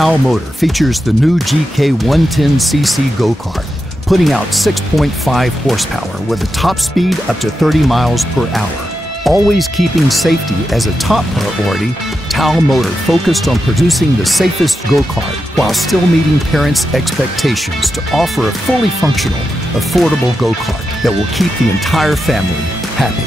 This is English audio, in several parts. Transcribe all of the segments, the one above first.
Tao Motor features the new GK110cc go-kart, putting out 6.5 horsepower with a top speed up to 30 miles per hour. Always keeping safety as a top priority, Tao Motor focused on producing the safest go-kart while still meeting parents' expectations to offer a fully functional, affordable go-kart that will keep the entire family happy.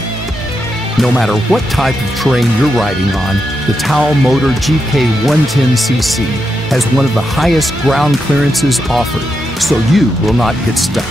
No matter what type of terrain you're riding on, the Tao Motor GK110cc has one of the highest ground clearances offered, so you will not get stuck.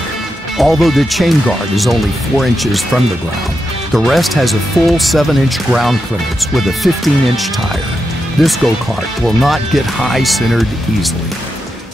Although the chain guard is only 4 inches from the ground, the rest has a full 7 inch ground clearance with a 15 inch tire. This go kart will not get high centered easily.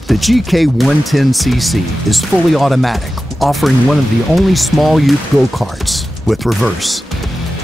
The GK110cc is fully automatic, offering one of the only small youth go karts with reverse.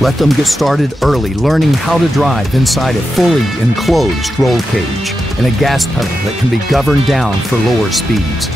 Let them get started early learning how to drive inside a fully enclosed roll cage and a gas pedal that can be governed down for lower speeds.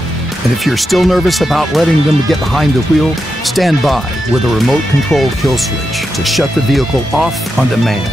And if you're still nervous about letting them get behind the wheel, stand by with a remote control kill switch to shut the vehicle off on demand.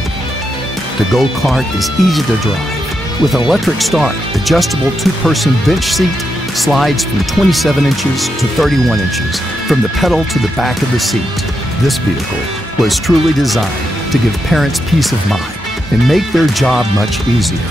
The Go Kart is easy to drive. With an electric start, adjustable two-person bench seat slides from 27 inches to 31 inches from the pedal to the back of the seat. This vehicle was truly designed to give parents peace of mind and make their job much easier.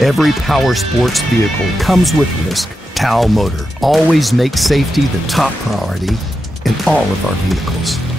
Every power sports vehicle comes with risk Tao Motor always makes safety the top priority in all of our vehicles.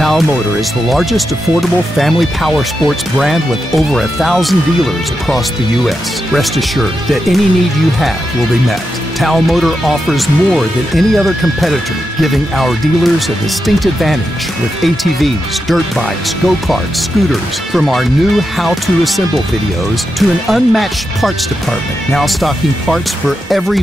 Tao Motor is the largest affordable family power sports brand with over a thousand dealers across the U.S. Rest assured that any need you have will be met. Tao Motor offers more than any other competitor, giving our dealers a distinct advantage with ATVs, dirt bikes, go karts, scooters, from our new how to assemble videos to an unmatched parts department, now stocking parts for every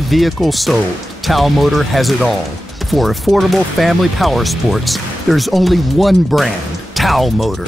vehicle sold. Tao Motor has it all. For affordable family power sports, there's only one brand, Tao Motor.